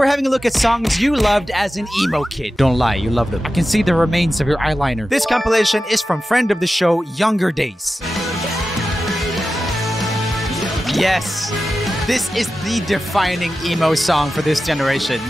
we're having a look at songs you loved as an emo kid. Don't lie, you loved them. I can see the remains of your eyeliner. This compilation is from friend of the show, Younger Days. Yes, this is the defining emo song for this generation.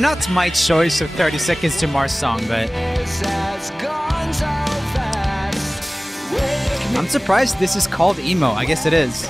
Not my choice of 30 Seconds to Mars song, but I'm surprised this is called emo. I guess it is.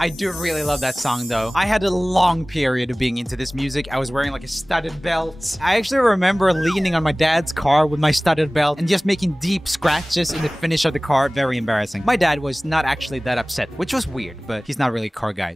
I do really love that song though. I had a long period of being into this music. I was wearing like a studded belt. I actually remember leaning on my dad's car with my studded belt and just making deep scratches in the finish of the car. Very embarrassing. My dad was not actually that upset, which was weird, but he's not really a car guy.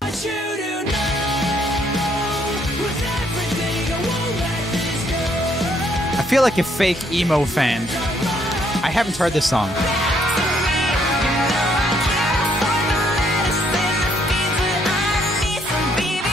I feel like a fake emo fan. I haven't heard this song.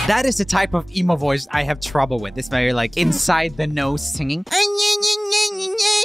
That is the type of emo voice I have trouble with. It's very like inside the nose singing.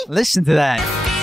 Listen to that.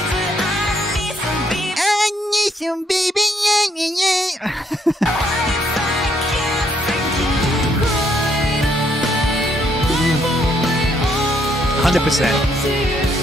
Hundred percent.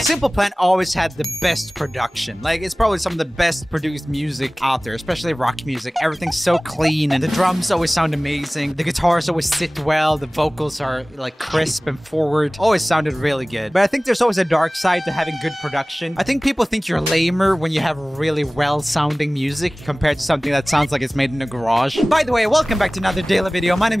Simple Plan always had the best production. Like, it's probably some of the best produced music out there, especially rock music. Everything's so clean, and the drums always sound amazing. The guitars always sit well. The vocals are like crisp and forward. Always sounded really good. But I think there's always a dark side to having good production. I think people think you're lamer when you have really well sounding music compared to something that sounds like it's made in a garage. By the way, welcome back to another daily video. My name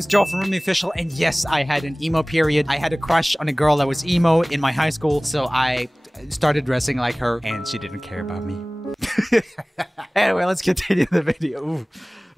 is Joe from Roomie Official, and yes, I had an emo period. I had a crush on a girl that was emo in my high school, so I started dressing like her, and she didn't care about me. anyway, let's continue the video. Ooh.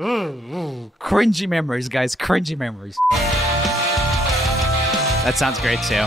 Ooh, ooh. Cringy memories, guys. Cringy memories. That sounds great too.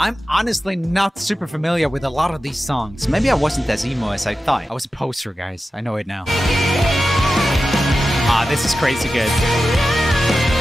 I'm honestly not super familiar with a lot of these songs. Maybe I wasn't as emo as I thought. I was a poster, guys. I know it now. Ah, this is crazy good.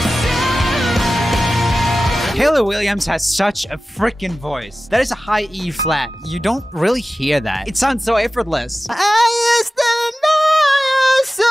Hayley Williams has such a freaking voice. That is a high E flat. You don't really hear that. It sounds so effortless. I used to know you so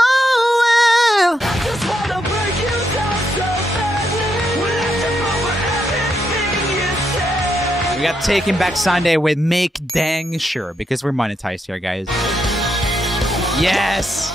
well. We got Taking Back Sunday with Make Dang Sure because we're monetized here, guys. Yes.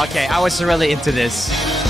Okay, I was really into this.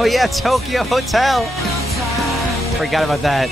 Oh yeah, Tokio Hotel. Forgot about that.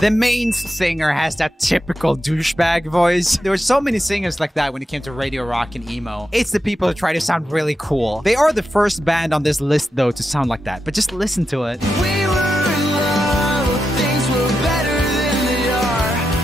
The main singer has that typical douchebag voice. There were so many singers like that when it came to radio rock and emo. It's the people who try to sound really cool. They are the first band on this list though to sound like that, but just listen to it.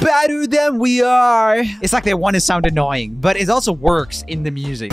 Better than we are. It's like they want to sound annoying, but it also works in the music.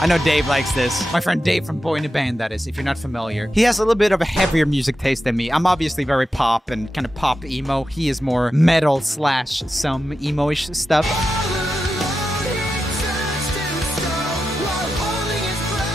I know Dave likes this. My friend Dave from Boy in a Band, that is, if you're not familiar. He has a little bit of a heavier music taste than me. I'm obviously very pop and kind of pop emo. He is more metal slash some emo-ish stuff.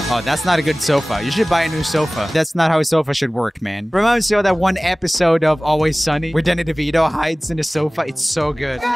Oh, that's not a good sofa. You should buy a new sofa. That's not how a sofa should work, man. Reminds me of that one episode of Always Sunny where Danny DeVito hides in the sofa. It's so good.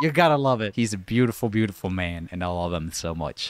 You gotta love it. He's a beautiful, beautiful man, and I love him so much.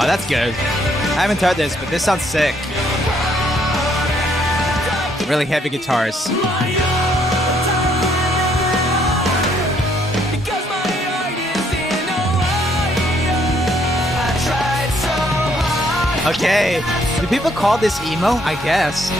Oh, that's good. I haven't heard this, but this sounds sick. Really heavy guitars. Okay. Do people call this emo? I guess.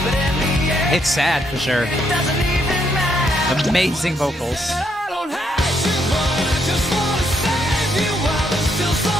It's sad for sure. Amazing vocals.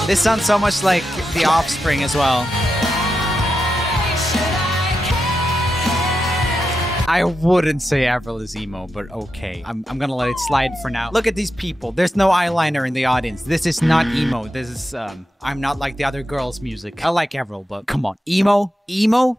This sounds so much like The Offspring as well. I wouldn't say Avril is emo, but okay. I'm, I'm gonna let it slide for now. Look at these people. There's no eyeliner in the audience. This is not emo. This is, um, I'm not like the other girls' music. I like Avril, but come on. Emo? Emo?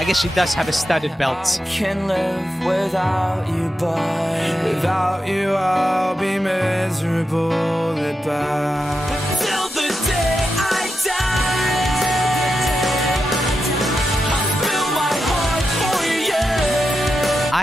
I guess she does have a studded belt. can live without you, but without you I'll be miserable goodbye. Till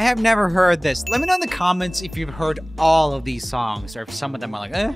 have never heard this. Let me know in the comments if you've heard all of these songs or if some of them are like, eh.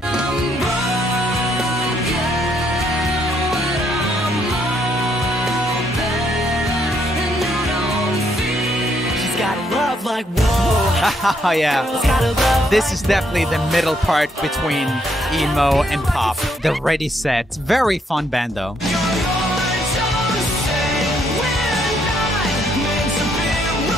She's got a love like whoa. Yeah. She's got a love This is definitely the middle part between emo and pop. The Ready Set. Very fun band though.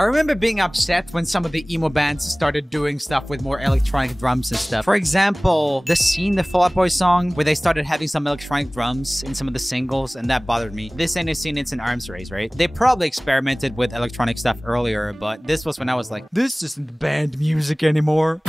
I remember being upset when some of the emo bands started doing stuff with more electronic drums and stuff. For example, the scene, the Fall Out Boy song, where they started having some electronic drums in some of the singles, and that bothered me. This ain't a scene, it's an arms race, right? They probably experimented with electronic stuff earlier, but this was when I was like, this isn't band music anymore.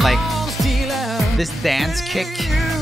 Like, this dance kick.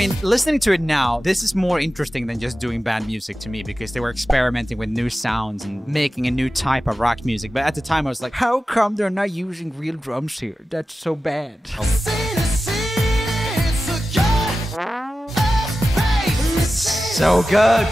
Mean, listening to it now, this is more interesting than just doing band music to me because they were experimenting with new sounds and making a new type of rock music. But at the time, I was like, how come they're not using real drums here? That's so bad. So good.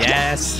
Yes.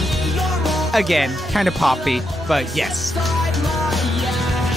Again, kind of poppy, but yes.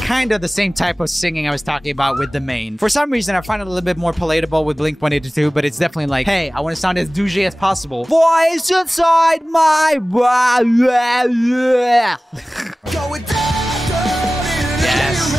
Kind of the same type of singing I was talking about with the main. For some reason, I find it a little bit more palatable with Blink 182, but it's definitely like, hey, I want to sound as douchey as possible. Voice inside my. yes.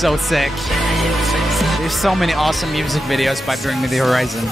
So sick. There's so many awesome music videos by Bring Me the Horizon.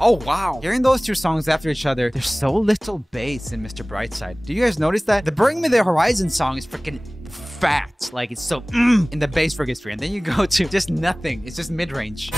Oh wow. Hearing those two songs after each other, there's so little bass in Mr. Brightside. Do you guys notice that? The Bring Me the Horizon song is freaking fat. Like it's so mm, in the bass registry. And then you go to just nothing. It's just mid-range.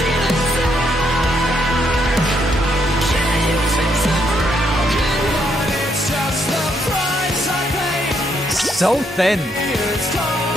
So thin.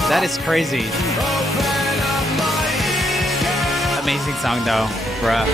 That is crazy. Amazing song though, bruh.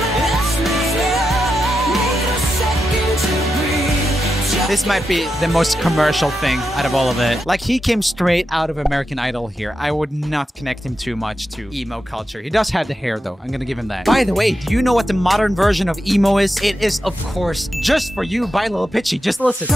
This might be the most commercial thing out of all of it. Like he came straight out of American Idol here. I would not connect him too much to emo culture. He does have the hair though. I'm gonna give him that. By the way, do you know what the modern version of emo is? It is, of course, Just For You by Lil Pitchy. Just listen.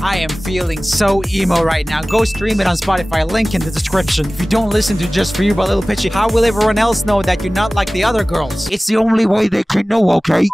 I am feeling so emo right now. Go stream it on Spotify, link in the description. If you don't listen to Just For You by Little Pitchy, how will everyone else know that you're not like the other girls? It's the only way they can know, okay?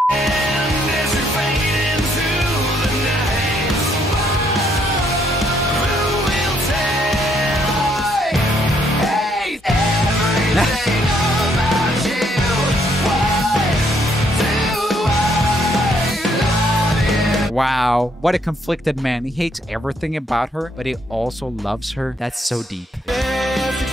What a conflicted man. He hates everything about her, but he also loves her. That's so deep.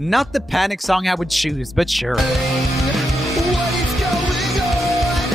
Not the panic song I would choose, but sure.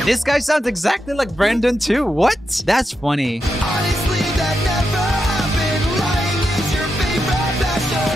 This guy sounds exactly like Brandon too. What? That's funny. Honestly,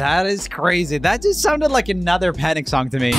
That is crazy. That just sounded like another panic song to me.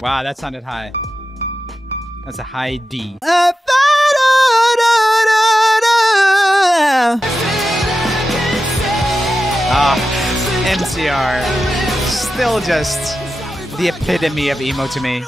Wow, that sounded high. That's a high D. Ah, MCR. Still just the epitome of emo to me.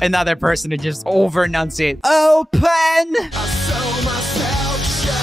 Another person to just over enunciate. Open! I sold myself short.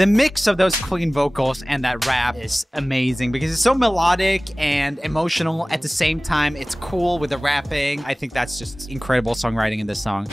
The mix of those clean vocals and that rap is amazing because it's so melodic and emotional at the same time. It's cool with the rapping. I think that's just incredible songwriting in this song.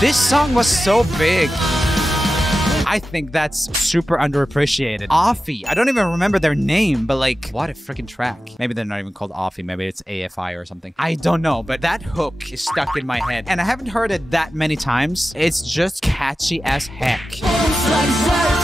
This song was so big. I think that's super underappreciated. Offie. I don't even remember their name, but like, what a freaking track. Maybe they're not even called Offie. Maybe it's AFI or something. I don't know, but that hook is stuck in my head. And I haven't heard it that many times. It's just catchy as heck. It's like Sarah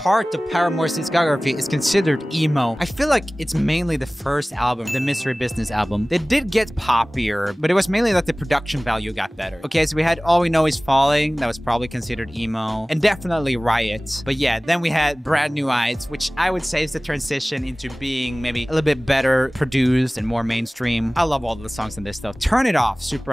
part of Paramore's discography is considered emo? I feel like it's mainly the first album, the Mystery Business album. They did get poppier, but it was mainly that the production value got better. Okay, so we had All We Know Is Falling, that was probably considered emo, and definitely Riot. But yeah, then we had Brand New Eyes, which I would say is the transition into being maybe a little bit better produced and more mainstream. I love all the songs in this though. Turn It Off, super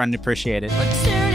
underappreciated.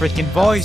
Better, we're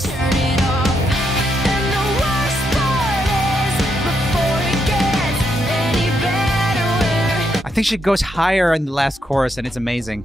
I think she goes higher in the last chorus and it's amazing.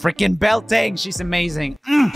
Freaking belting, she's amazing. Mm.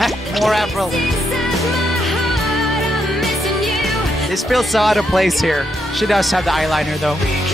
gone. More you. This feels so out of place here. She does have the eyeliner though.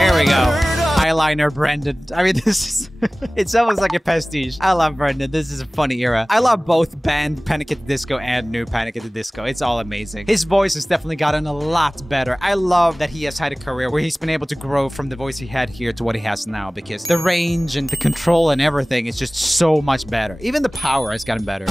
Here we go. Eyeliner Brendon. I mean, this is. it's almost like a pastiche. I love Brendon. This is a funny era. I love both band Panic at the Disco and New Panic at the Disco. It's all amazing. His voice has definitely gotten a lot better. I love that he has had a career where he's been able to grow from the voice he had here to what he has now because the range and the control and everything is just so much better. Even the power has gotten better.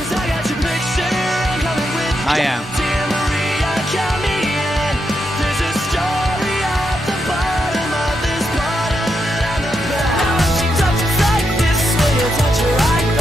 I got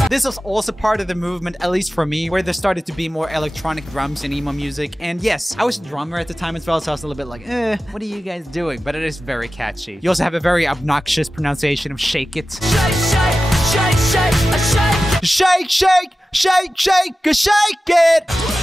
This was also part of the movement, at least for me, where there started to be more electronic drums in emo music. And yes, I was a drummer at the time as well, so I was a little bit like, eh, what are you guys doing? But it is very catchy. You also have a very obnoxious pronunciation of shake it. Shake, shake, shake, shake, shake. Shake, shake, shake, shake, a shake it!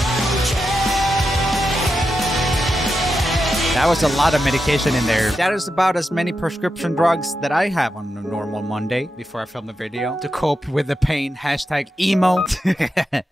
That was a lot of medication in there. That is about as many prescription drugs that I have on a normal Monday before I film the video to cope with the pain. Hashtag emo.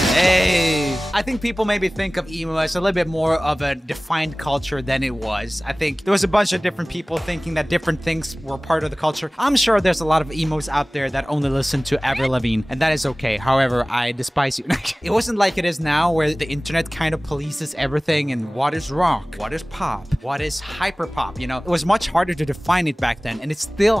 Hey! I think people maybe think of emo as a little bit more of a defined culture than it was. I think there was a bunch of different people thinking that different things were part of the culture. I'm sure there's a lot of emos out there that only listen to Avril Lavigne, and that is okay. However, I despise you. it wasn't like it is now where the internet kind of polices everything and what is rock, what is pop, what is hyper pop, you know? It was much harder to define it back then, and it's still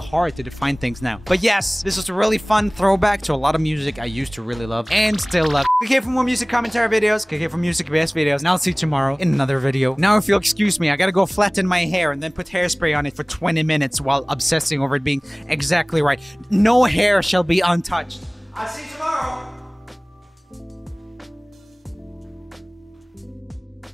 hard to define things now. But yes, this was a really fun throwback to a lot of music I used to really love and still love. Here for more music commentary videos, here for music based videos, and I'll see you tomorrow in another video. Now, if you'll excuse me, I gotta go flatten my hair and then put hairspray on it for 20 minutes while obsessing over it being exactly right. No hair shall be untouched. I'll see you tomorrow.